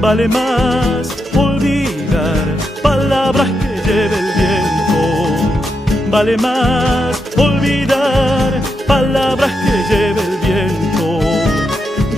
Vale más olvidar palabras que lleve el viento. Vale más olvidar palabras que lleve el viento.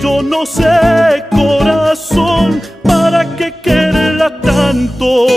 Yo no sé, corazón, para qué quererla tanto.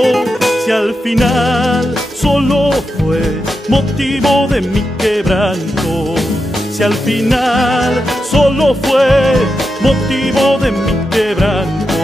Si al final solo fue motivo de mi quebranto. Si al final solo fue motivo de mi quebranto.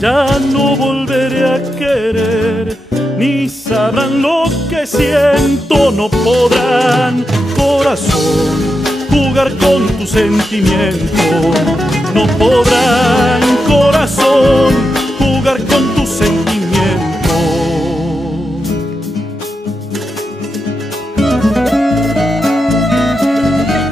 Ya no volveré a querer, ni sabrán lo que siento, no podrán, corazón, jugar con tu sentimiento. No podrán, corazón, jugar con tu sentimiento.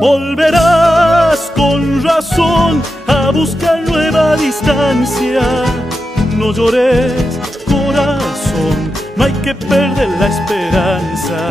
Volverás con razón a buscar nueva distancia. No llores, corazón, no hay que perder la esperanza.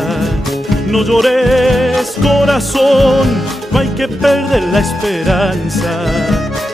No llores, corazón, no hay que perder la esperanza.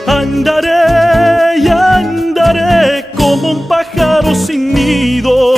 Andaré y andaré como un pájaro sin nido.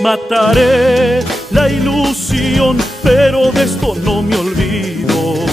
Mataré la ilusión, pero de esto no me olvido.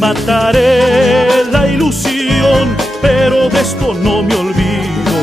Mataré la ilusión, pero de esto no me olvido.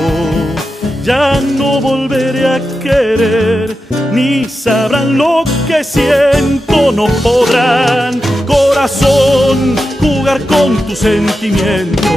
Ya no volveré a querer, ni sabrán lo que siento, no podrán, corazón, jugar con tu sentimiento.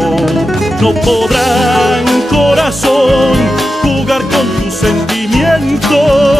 No podrán, corazón, jugar con tu sentimiento.